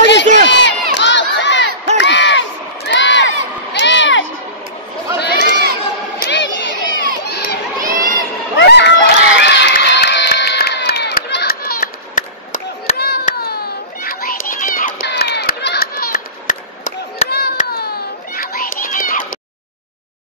Hadi ki.